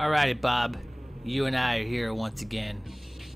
Alrighty, Bob. You and I are here once again.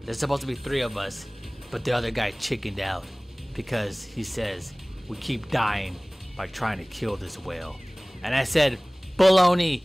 There's supposed to be three of us, but the other guy chickened out because he says we keep dying by trying to kill this whale. And I said, baloney,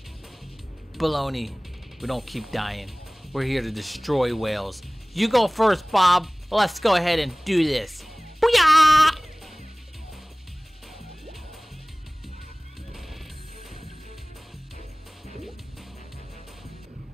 baloney. We don't keep dying. We're here to destroy whales. You go first, Bob. Let's go ahead and do this.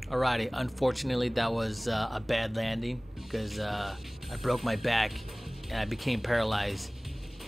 Alrighty, unfortunately that was uh, a bad landing because uh, I broke my back and I became paralyzed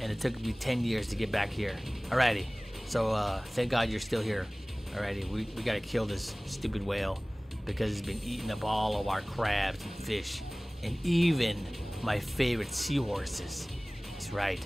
and it took me 10 years to get back here. Alrighty, so uh, thank God you're still here. Alrighty, we, we gotta kill this stupid whale because it's been eating up all of our crabs and fish and even my favorite seahorses. That's right,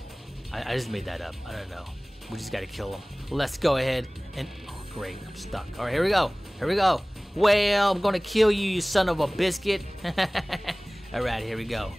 I, I just made that up. I don't know. We just gotta kill him. Let's go ahead and, oh great, I'm stuck. Alright, here we go, here we go. Well, I'm gonna kill you, you son of a biscuit. Alright, here we go.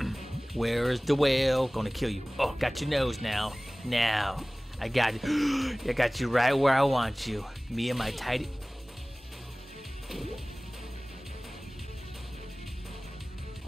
Where's the whale? Gonna kill you. Oh, got your nose now. Now. I got you. I got you right where I want you. Me and my tidy.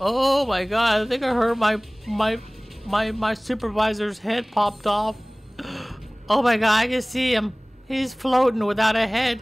Oh my god, I think I heard my my my my supervisor's head popped off. Oh my god, I can see him. He's floating without a head.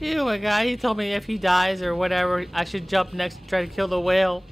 Oh my god, he told me if he dies or whatever, I should jump next and try to kill the whale.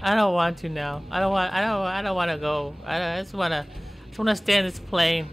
I don't want to now. I don't want. I don't. I don't want to go. I, I just wanna. Just wanna stay in this plane.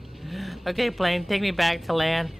Okay, plane, take me back to land.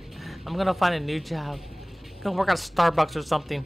I'm gonna find a new job. I'm gonna work at Starbucks or something.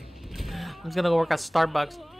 I'm just gonna go work at Starbucks.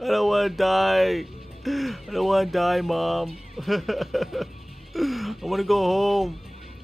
I don't wanna die. I don't wanna die, mom. I wanna go home.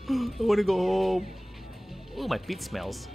I wanna go home. Ooh, my feet smells.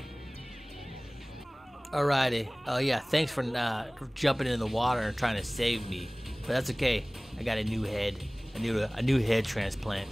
Alrighty. Oh yeah, thanks for uh, jumping in the water and trying to save me. But that's okay. I got a new head. A new a new head transplant.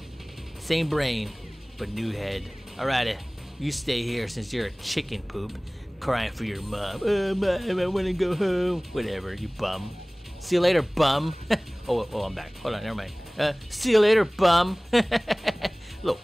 Same brain, but new head. Alrighty. You stay here since you're a chicken poop, crying for your mom. Oh, mom, I want to go home. Whatever, you bum. See you later, bum. oh, oh, I'm back. Hold on, never mind. Uh, see you later, bum. Little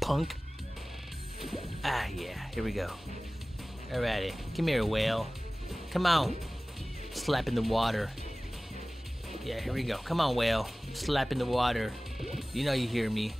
punk. Ah, yeah. Here we go. Alrighty, come here, whale. Come on. Slap in the water. Yeah, here we go. Come on, whale. Slap in the water. You know you hear me.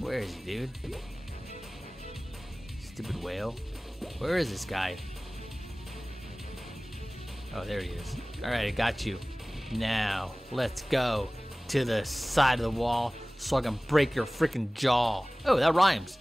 Where is he, dude? Stupid whale. Where is this guy? Oh, there he is. Alright, I got you. Now, let's go to the side of the wall so I can break your freaking jaw. Oh, that rhymes.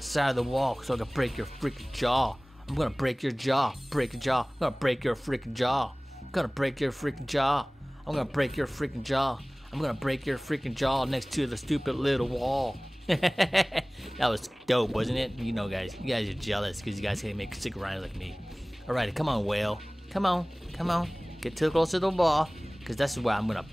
Side of the wall so I can break your freaking jaw. I'm gonna break your jaw. Break your jaw. I'm gonna break your freaking jaw. I'm gonna break your freaking jaw. I'm gonna break your freaking jaw. I'm gonna break your freaking jaw next to the stupid little wall. that was dope, wasn't it? You know, guys. You guys are jealous because you guys can't make sick rhymes like me. Alrighty, come on, whale. Come on. Come on. Get too close to the wall because that's where I'm gonna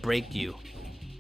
break you.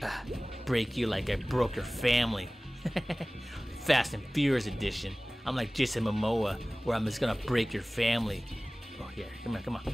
Ah, break you like I broke your family. Fast and Furious edition. I'm like Jason Momoa, where I'm just gonna break your family. Oh yeah, come on, come on.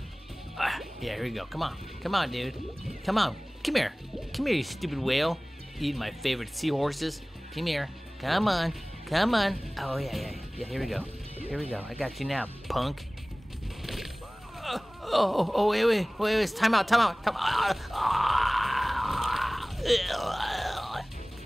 Ah, yeah, here we go. Come on, come on, dude. Come on, come here, come here, you stupid whale. Eating my favorite seahorses. Come here, come on, come on. Oh yeah, yeah, yeah. Here we go. Here we go. I got you now, punk. Oh, oh, oh wait, wait, wait, wait. Time out, time out, time out.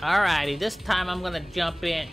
Alrighty, this time I'm gonna jump in.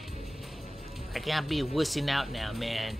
I can't be wussing out now, man.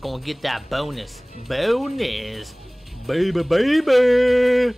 Gonna get that bonus. Bonus! Baby, baby!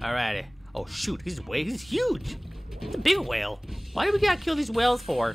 Alrighty. Oh shoot, he's way he's huge. It's a big whale. Why do we gotta kill these whales for?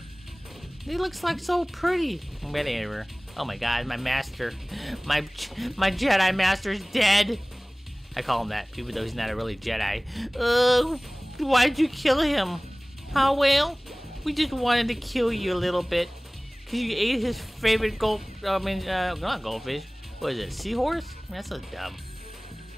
He looks like so pretty. Whatever. Oh my god, my master. My my Jedi master's dead. I call him that, even though he's not a really Jedi. Uh, why'd you kill him? Huh, whale? We just wanted to kill you a little bit. Cause you ate his favorite gold, I mean, uh, not goldfish. What is it, seahorse? That's so dumb.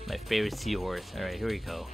My favorite seahorse. Alright, here we go.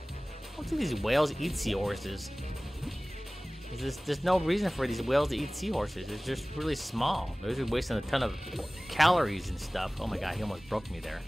I don't think these whales eat seahorses. There's, there's no reason for these whales to eat seahorses. It's just really small. They're just wasting a ton of calories and stuff. Oh my god, he almost broke me there.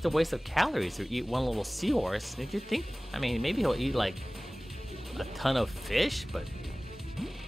Just a waste of calories to eat one little seahorse. Did you think? I mean, maybe he'll eat like a ton of fish, but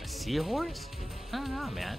a seahorse? I don't know, man.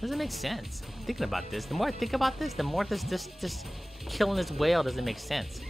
Doesn't make sense. I'm thinking about this. The more I think about this, the more this this this killing this whale doesn't make sense.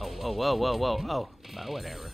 Oh, whoa, whoa, whoa, whoa, oh, well, whatever.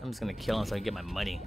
I'm just gonna kill him so I can get my money.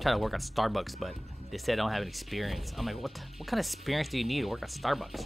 Try to work at Starbucks, but they said I don't have any experience. I'm like, what? What kind of experience do you need to work at Starbucks?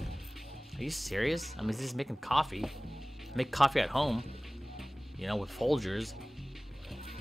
Are you serious? I mean, just making coffee. I make coffee at home. You know, with Folgers.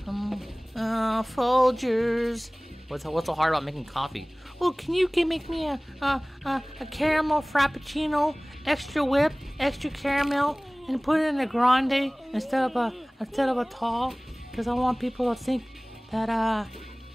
Um, uh, Folgers. What's what's so hard about making coffee? Oh, can you can make me a a, a, a caramel frappuccino, extra whip, extra caramel, and put it in a grande instead of a instead of a tall? Because I want people to think that uh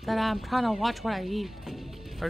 that I'm trying to watch what I eat. Or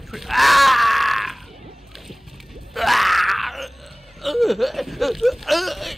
tr- ah! Ah!